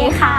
ีค่ะ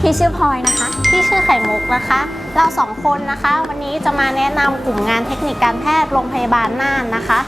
พี่ชื่อพลอยนะคะ ที่ชื่อไข่มุกนะคะ เราสองคนนะคะ วันนี้จะมาแนะนำกลุ่มงานเทคนิคการแพทย์โรงพยาบาลน่านนะคะ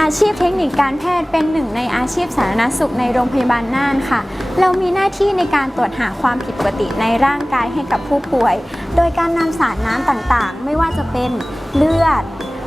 อาชีพเทคนิคการแพทย์เป็นหนึ่งในอาชีพสาธารณสุขในโรงพยาบาลน่านค่ะ เรามีหน้าที่ในการตรวจหาความผิดปกติในร่างกายให้กับผู้ป่วย โดยการนำสารน้ำต่างๆ ไม่ว่าจะเป็นเลือด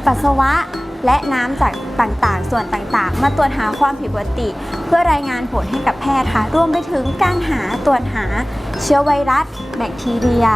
ปัสสาวะ และน้ำจากต่างๆ ส่วนต่างๆ มาตรวจหาความผิดปกติ เพื่อรายงานผลให้กับแพทย์ค่ะ รวมไปถึงการหาตรวจหาเชื้อไวรัส แบคทีเรีย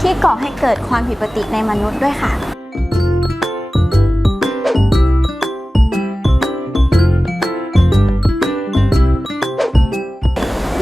ที่ก่อให้เกิดความผิดปกติในมนุษย์ด้วยค่ะ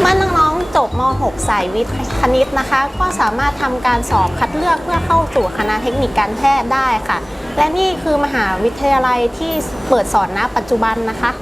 เมื่อน้องๆจบม .6 สายวิทย์คณิตนะคะ ก็สามารถทำการสอบคัดเลือกเพื่อเข้าสู่คณะเทคนิคการแพทย์ได้ค่ะ และนี่คือมหาวิทยาลัยที่เปิดสอนณปัจจุบันนะคะค่ะ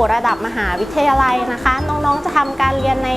สู่ระดับมหาวิทยาลัยนะคะ น้องๆจะทำการเรียนใน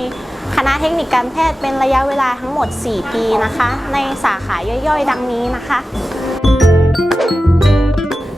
คณะเทคนิคการแพทย์เป็นระยะเวลาทั้งหมด 4 ปีนะคะ ในสาขาย่อยๆ ดังนี้นะคะ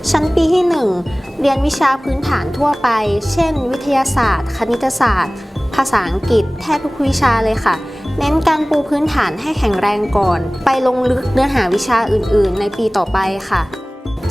ชั้นปีที่ 1 เรียนวิชาพื้นฐานทั่วไป เช่น วิทยาศาสตร์ คณิตศาสตร์ ภาษาอังกฤษ แทบทุกวิชาเลยค่ะ เน้นการปูพื้นฐานให้แข็งแรงก่อน ไปลงลึกเนื้อหาวิชาอื่นๆ ในปีต่อไปค่ะ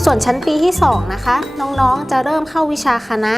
ส่วนชั้นปีที่ 2 นะคะ น้องๆ จะเริ่มเข้าวิชาคณะ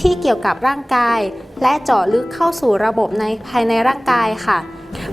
ที่เกี่ยวกับร่างกาย และเจาะลึกเข้าสู่ระบบในภายในร่างกายค่ะ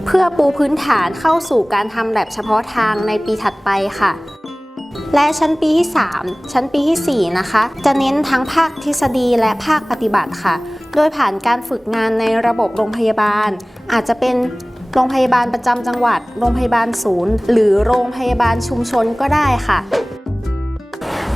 เพื่อปูพื้นฐานเข้าสู่การทำแลบเฉพาะทางในปีถัดไปค่ะ และชั้นปีที่ 3 ชั้นปีที่ 4 นะคะ จะเน้นทั้งภาคทฤษฎีและภาคปฏิบัติค่ะ โดยผ่านการฝึกงานในระบบโรงพยาบาล อาจจะเป็นโรงพยาบาลประจำจังหวัด โรงพยาบาลศูนย์ หรือโรงพยาบาลชุมชนก็ได้ค่ะ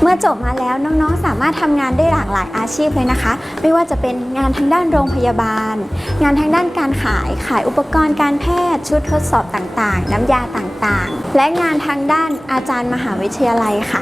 เมื่อจบมาแล้วน้องๆ สามารถทำงานได้หลากหลายอาชีพเลยนะคะ ไม่ว่าจะเป็นงานทางด้านโรงพยาบาล งานทางด้านการขายขายอุปกรณ์การแพทย์ ชุดทดสอบต่างๆ น้ำยาต่างๆ และงานทางด้านอาจารย์มหาวิทยาลัยค่ะ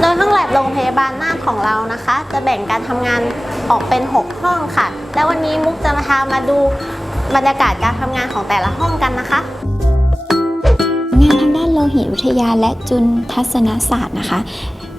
โดยห้องแลบโรงพยาบาลน่านของเรานะคะ จะแบ่งการทำงานออกเป็น 6 ห้องค่ะ และวันนี้มุกจะมาพามาดู บรรยากาศการทำงานของแต่ละห้องกันนะคะ งานทางด้านโลหิตวิทยาและจุลทัศนศาสตร์นะคะ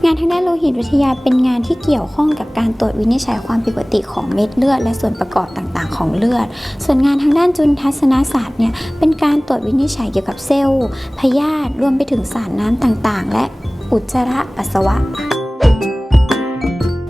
งานทางด้านโลหิตวิทยาเป็นงานที่เกี่ยวข้องกับการตรวจวินิจฉัยความผิดปกติของเม็ดเลือดและส่วนประกอบต่างๆ ของเลือด ส่วนงานทางด้านจุลทัศนศาสตร์เนี่ยเป็นการตรวจวินิจฉัยเกี่ยวกับเซลล์พยาธิรวมไปถึงสารน้ำต่างๆ และอุจจาระปัสสาวะ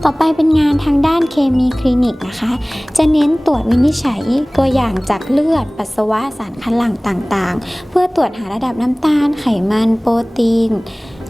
ต่อไปเป็นงานทางด้านเคมีคลินิกนะคะ จะเน้นตรวจวินิจฉัยตัวอย่างจากเลือด ปัสสาวะสารคัดหลั่งต่างๆ เพื่อตรวจหาระดับน้ำตาล ไขมัน โปรตีน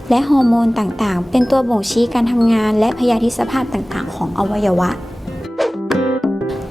และฮอร์โมนต่างๆ เป็นตัวบ่งชี้การทำงาน และพยาธิสภาพต่างๆ ของอวัยวะ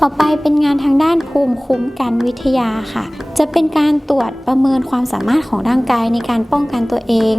ต่อไปเป็นงานทางด้านภูมิคุ้มกันวิทยาค่ะ จะเป็นการตรวจประเมินความสามารถของร่างกายในการป้องกันตัวเอง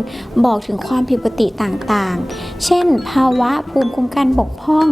บอกถึงความผิดปกติต่างๆ เช่น ภาวะภูมิคุ้มกันบกพร่อง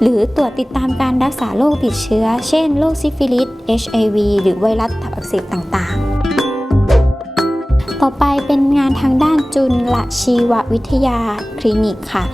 หรือตรวจติดตามการรักษาโรคติดเชื้อ เช่นโรคซิฟิลิส HIV หรือไวรัสตับอักเสบต่างๆต่อไปเป็นงานทางด้านจุลชีววิทยาคลินิกค่ะ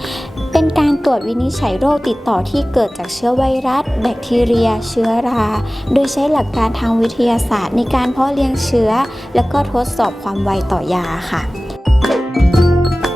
เป็นการตรวจวินิจฉัยโรคติดต่อที่เกิดจากเชื้อไวรัส แบคทีเรีย เชื้อรา โดยใช้หลักการทางวิทยาศาสตร์ในการเพาะเลี้ยงเชื้อ และก็ทดสอบความไวต่อยาค่ะ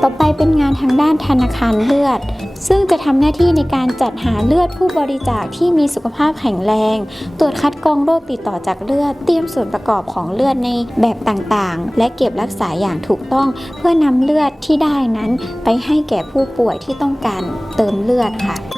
ต่อไปเป็นงานทางด้านธนาคารเลือด ซึ่งจะทำหน้าที่ในการจัดหาเลือดผู้บริจาคที่มีสุขภาพแข็งแรง ตรวจคัดกรองโรคติดต่อจากเลือด เตรียมส่วนประกอบของเลือดในแบบต่างๆ และเก็บรักษาอย่างถูกต้อง เพื่อนำเลือดที่ได้นั้นไปให้แก่ผู้ป่วยที่ต้องการเติมเลือดค่ะ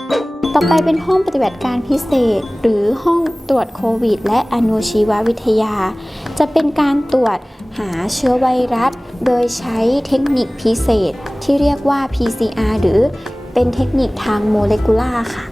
ต่อไปเป็นห้องปฏิบัติการพิเศษ หรือห้องตรวจโควิด และอนุชีววิทยา จะเป็นการตรวจหาเชื้อไวรัส โดยใช้เทคนิคพิเศษที่เรียกว่า PCR หรือเป็นเทคนิคทางโมเลกุลาค่ะ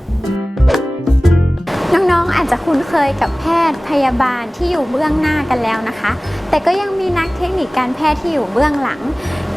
น้องๆ อาจจะคุ้นเคยกับแพทย์พยาบาลที่อยู่เบื้องหน้ากันแล้วนะคะ แต่ก็ยังมีนักเทคนิคการแพทย์ที่อยู่เบื้องหลัง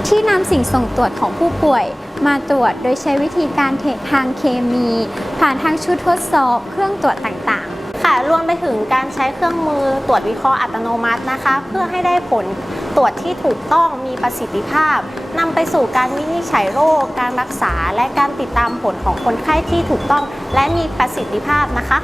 ที่นำสิ่งส่งตรวจของผู้ป่วย มาตรวจโดยใช้วิธีการเททางเคมี ผ่านทางชุดทดสอบเครื่องตรวจต่างๆ ค่ะรวมไปถึงการใช้เครื่องมือตรวจวิเคราะห์อัตโนมัตินะคะ เพื่อให้ได้ผลตรวจที่ถูกต้องมีประสิทธิภาพนำไปสู่การวินิจฉัยโรค การรักษา และการติดตามผลของคนไข้ที่ถูกต้อง และมีประสิทธิภาพนะคะ